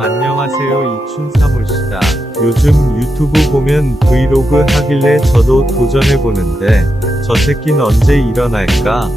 안녕하세요 이춘사물시다. 요즘 유튜브 보면 브이로그 하길래 저도 도전해보는데 저 새끼는 언제 일어날까?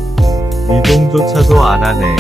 이동조차도 안 하네.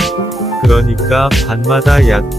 그러니까 밤마다 약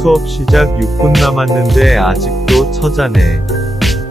수업 시작 6분 남았는데 아직도 처자네.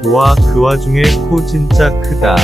와 그 와중에 코 진짜 크다.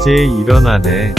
이제 일어나네.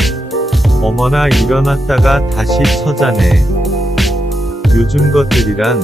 어머나 일어났다가 다시 처자네. 요즘 것들이란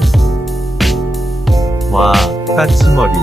와, 까치머리.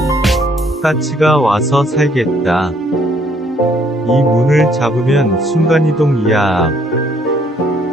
까치가 와서 살겠다. 이 문을 잡으면 순간이동이야.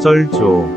쩔죠.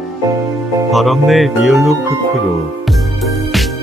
더럽네 리얼로 크크루.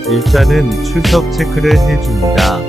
일단은 출석 체크를 해줍니다.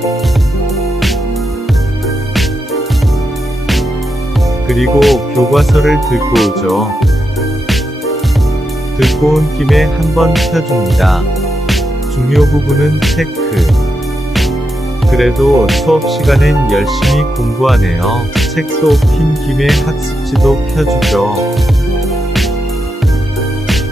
그리고 교과서를 들고 오죠. 들고 온 김에 한번 펴줍니다. 중요 부분은 체크. 그래도 수업 시간엔 열심히 공부하네요. 책도 핀 김에 학습지도 펴주죠.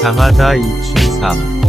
장하다 이춘삼.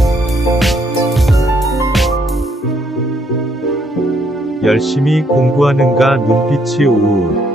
열심히 공부하는가 눈빛이 우울.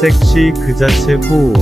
섹시 그 자체 후.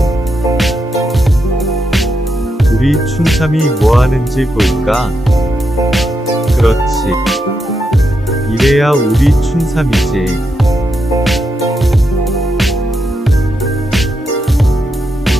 우리 춘삼이 뭐 하는지 볼까? 그렇지. 이래야 우리 춘삼이지.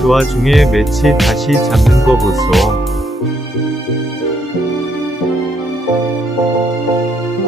그 와중에 매치 다시 잡는 거 보소.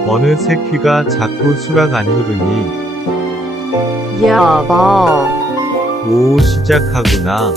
어느 새끼가 자꾸 수락 안 누르니, Ball. 오 시작하구나.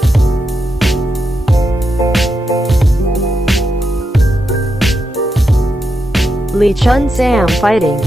Chun Sam fighting.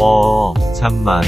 어, 잠만.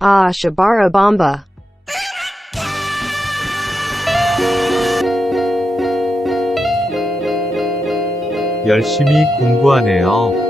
Ah, Shabara Bomba. 열심히 공부하네요.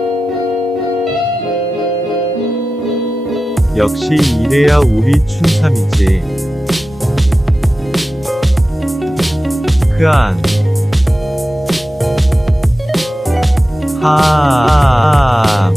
역시 이래야 우리 춘삼이지. 함.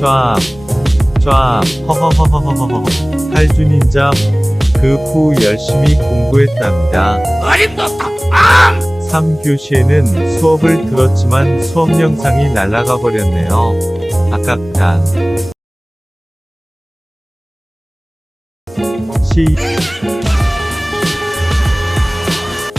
쫙. 쫙. 허허허허허허. 탈주닌자. 그 후 열심히 공부했답니다. 3교시에는 수업을 들었지만 수업 영상이 날아가 버렸네요. 아깝다. 시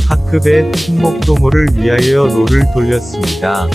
학급의 친목도모를 위하여 롤을 돌렸습니다.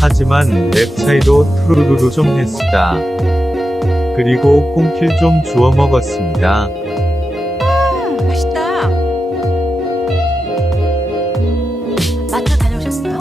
하지만 랩 차이로 트루루루 좀 했수다. 그리고 꽁킬 좀 주워 먹었습니다. 맛있다. 마트 다녀오셨어요?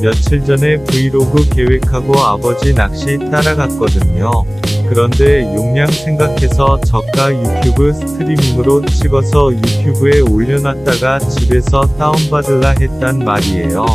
며칠 전에 브이로그 계획하고 아버지 낚시 따라갔거든요. 그런데 용량 생각해서 저가 유튜브 스트리밍으로 찍어서 유튜브에 올려놨다가 집에서 다운받을라 했단 말이에요.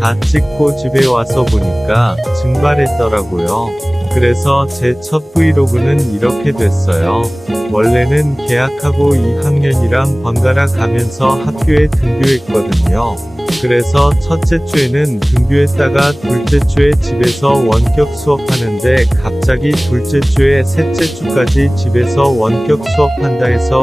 다 찍고 집에 와서 보니까 증발했더라고요. 그래서 제 첫 브이로그는 이렇게 됐어요. 원래는 계약하고 2학년이랑 번갈아 가면서 학교에 등교했거든요. 그래서 첫째 주에는 등교했다가 둘째 주에 집에서 원격 수업하는데 갑자기 둘째 주에 셋째 주까지 집에서 원격 수업한다 해서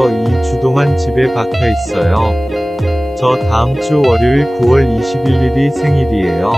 2주 동안 집에 박혀 있어요. 저 다음 주 월요일 9월 21일이 생일이에요.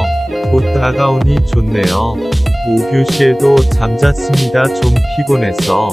곧 다가오니 좋네요. 5교시에도 잠잤습니다. 좀 피곤해서.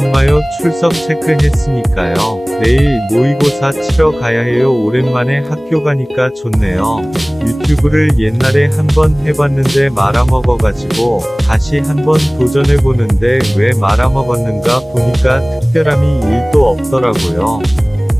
마요. 출석 체크했으니까요. 내일 모의고사 치러 가야 해요. 오랜만에 학교 가니까 좋네요. 유튜브를 옛날에 한번 해봤는데 말아먹어가지고 다시 한번 도전해보는데 왜 말아먹었는가 보니까 특별함이 1도 없더라고요.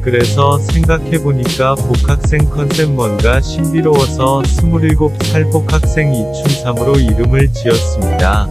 그래서 생각해보니까 복학생 컨셉 뭔가 신비로워서 27살 복학생 이춘삼으로 이름을 지었습니다.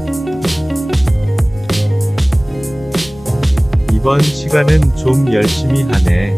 이번 시간은 좀 열심히 하네.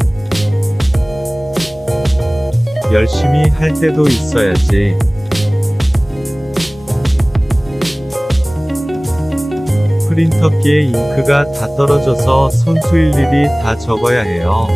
열심히 할 때도 있어야지. 프린터기에 잉크가 다 떨어져서 손수 일일이 다 적어야 해요.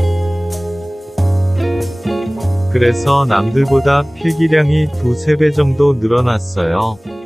그래서 남들보다 필기량이 두세 배 정도 늘어났어요.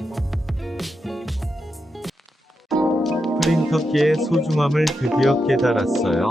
프린터기의 소중함을 드디어 깨달았어요.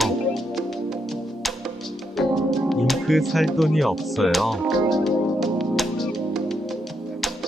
잉크 살 돈이 없어요.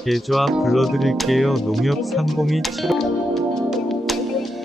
계좌 불러드릴게요. 농협 30275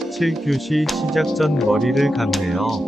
7교시 시작 전 머리를 감네요.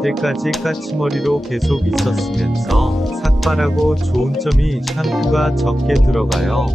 이때까지 까치머리로 계속 있었으면서 삭발하고 좋은 점이 샴푸가 적게 들어가요.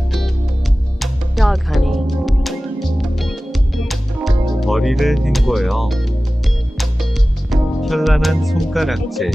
Dog. 머리를 헹궈요. 현란한 손가락질.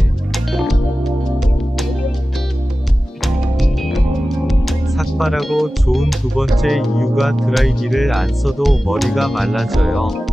삭발하고 좋은 두 번째 이유가 드라이기를 안 써도 머리가 말라져요.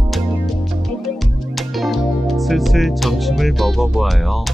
슬슬 점심을 먹어보아요.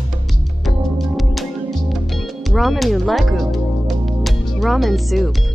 Ulegu. Ramen soup. Ramen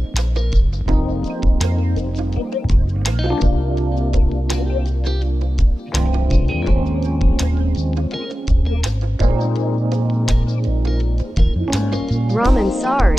sari.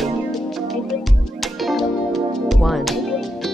1.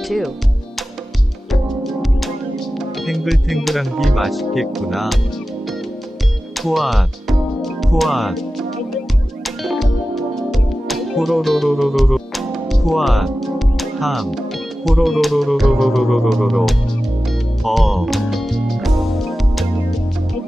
2. 탱글탱글한 게 맛있겠구나. 후앗, 후앗. 호로로로로로로, 후앗, 함, 호로로로로로로로로로로. 어.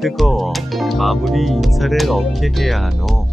뜨거워. 마무리 인사를 어떻게 해야 하노?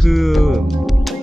흠.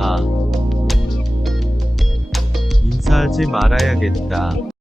아. 인사하지 말아야겠다.